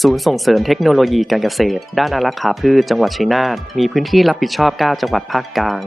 ศูนย์ส่งเสริมเทคโนโลยีการเกษตร ด้านอารักขาพืชจังหวัดชัยนาทมีพื้นที่รับผิดชอบ 9 จังหวัดภาคกลาง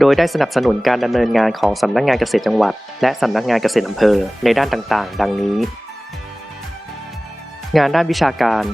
โดยได้สนับสนุนการดำเนินงานของสำนักงานเกษตรจังหวัด และสำนักงานเกษตรอำเภอในด้านต่างๆ ดังนี้ งานด้านวิชาการ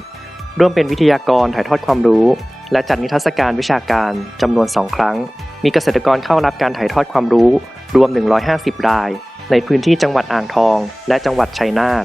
ร่วมเป็นวิทยากรถ่ายทอดความรู้ และจัดนิทรรศการวิชาการจำนวน 2 ครั้ง มีเกษตรกรเข้ารับการถ่ายทอดความรู้ รวม 150 ราย ในพื้นที่จังหวัดอ่างทอง และจังหวัดชัยนาท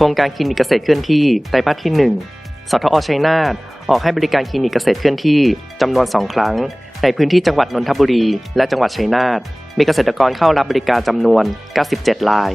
โครงการคลินิกเกษตรเคลื่อนที่ไตรมาสที่ 1 สทอชัยนาทออกให้บริการคลินิกเกษตรเคลื่อนที่จำนวน 2 ครั้ง ในพื้นที่จังหวัดนนทบุรี และจังหวัดชัยนาทมีเกษตรกรเข้ารับบริการจำนวน 97 ราย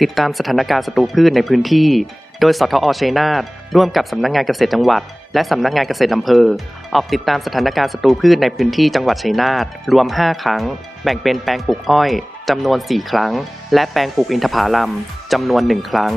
ติดตามสถานการณ์ศัตรูพืชในพื้นที่ โดยสทอชัยนาทร่วมกับสำนักงานเกษตรจังหวัด และสำนักงานเกษตรอำเภอ ออกติดตามสถานการณ์ศัตรูพืชในพื้นที่จังหวัดชัยนาทรวม 5 ครั้ง แบ่งเป็นแปลงปลูกอ้อย จำนวน 4 ครั้ง และแปลงปลูกอินทผลัมจำนวน 1 ครั้ง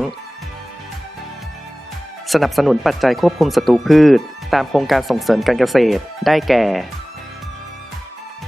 สนับสนุนปัจจัยควบคุมศัตรูพืช ตามโครงการส่งเสริมการเกษตร ได้แก่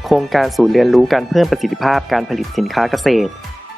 โครงการศูนย์เรียนรู้การเพิ่มประสิทธิภาพการผลิตสินค้าเกษตร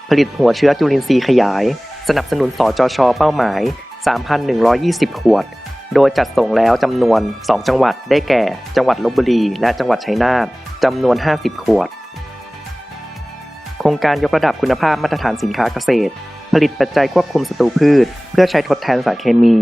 ผลิตหัวเชื้อจุลินทรีย์ขยาย สนับสนุนสจชเป้าหมาย 3,120 ขวด โดยจัดส่งแล้วจำนวน 2 จังหวัดได้แก่ จังหวัดลบบุรี และจังหวัดชัยนาทจำนวน 50 ขวด โครงการยกระดับคุณภาพมาตรฐานสินค้าเกษตร ผลิตปัจจัยควบคุมศัตรูพืช เพื่อใช้ทดแทนสารเคมี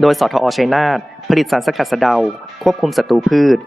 โดยสทอชัยนาทผลิตสารสกัดสะเดา ควบคุมศัตรูพืช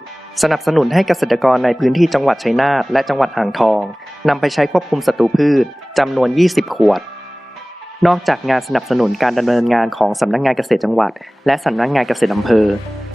สนับสนุนให้เกษตรกรในพื้นที่จังหวัดชัยนาทและจังหวัดอ่างทองนำไปใช้ควบคุมศัตรูพืชจำนวน 20 ขวด นอกจากงานสนับสนุนการดำเนินงานของสำนักงานเกษตรจังหวัด และสำนักงานเกษตรอำเภอ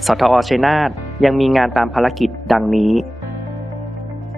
สทอชัยนาทยังมีงานตามภารกิจดังนี้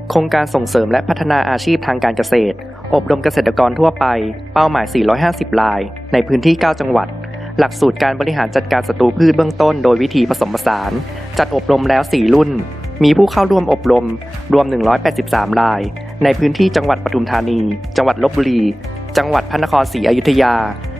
โครงการส่งเสริมและพัฒนาอาชีพทางการเกษตร อบรมเกษตรกรทั่วไป เป้าหมาย 450 ราย ในพื้นที่ 9 จังหวัด หลักสูตรการบริหารจัดการศัตรูพืชเบื้องต้นโดยวิธีผสมผสาน จัดอบรมแล้ว 4 รุ่น มีผู้เข้าร่วมอบรม รวม 183 ราย ในพื้นที่จังหวัดปทุมธานี จังหวัดลบบุรี จังหวัดพระนครศรีอยุธยา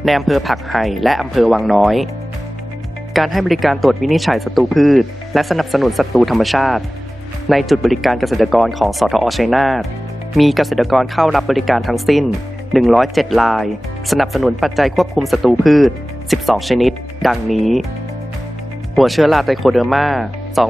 ในอำเภอผักไห่และอำเภอวังน้อยการให้บริการตรวจวินิจฉัยศัตรูพืช และสนับสนุนศัตรูธรรมชาติ ในจุดบริการเกษตรกรของสทอชัยนาทมีเกษตรกรเข้ารับบริการทั้งสิ้น 107ราย สนับสนุนปัจจัยควบคุมศัตรูพืช 12 ชนิด ดังนี้ หัวเชื้อราไตโคเดอร์มา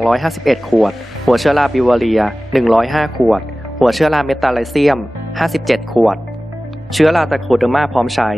251 ขวด หัวเชื้อราบิวเรีย 105 ขวด หัวเชื้อราเมตาไลเซียม 57 ขวด เชื้อราไตโคเดอร์มาพร้อมใช้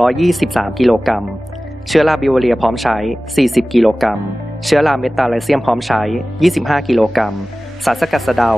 223 กิโลกรัม เชื้อราบิวเรียพร้อมใช้ 40 กิโลกรัม เชื้อราเมตาไลเซียมพร้อมใช้ 25 กิโลกรัม สารสกัดสะเดา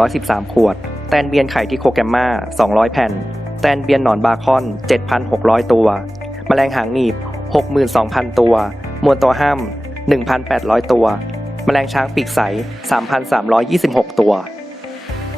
113 ขวด แตนเบียนไข่ที่โคแกมมา200 แผ่น แตนเบียนหนอนบาคอน 7,600 ตัว แมลงหางหนีบ 62,000 ตัว มวลตัวห้าม1,800 ตัว แมลงช้างปีกใส 3,326 ตัว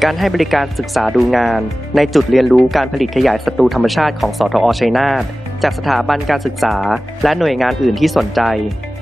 การให้บริการศึกษาดูงาน ในจุดเรียนรู้การผลิตขยายศัตรูธรรมชาติของสทอชัยนาทจากสถาบันการศึกษา และหน่วยงานอื่นที่สนใจ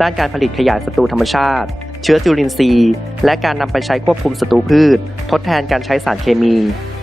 ด้านการผลิตขยายศัตรูธรรมชาติ เชื้อจุลินทรีย์ และการนำไปใช้ควบคุมศัตรูพืช ทดแทนการใช้สารเคมี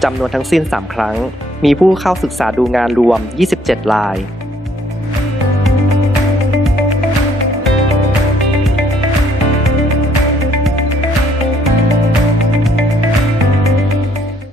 จำนวนทั้งสิ้น 3 ครั้ง มีผู้เข้าศึกษาดูงานรวม 27 ราย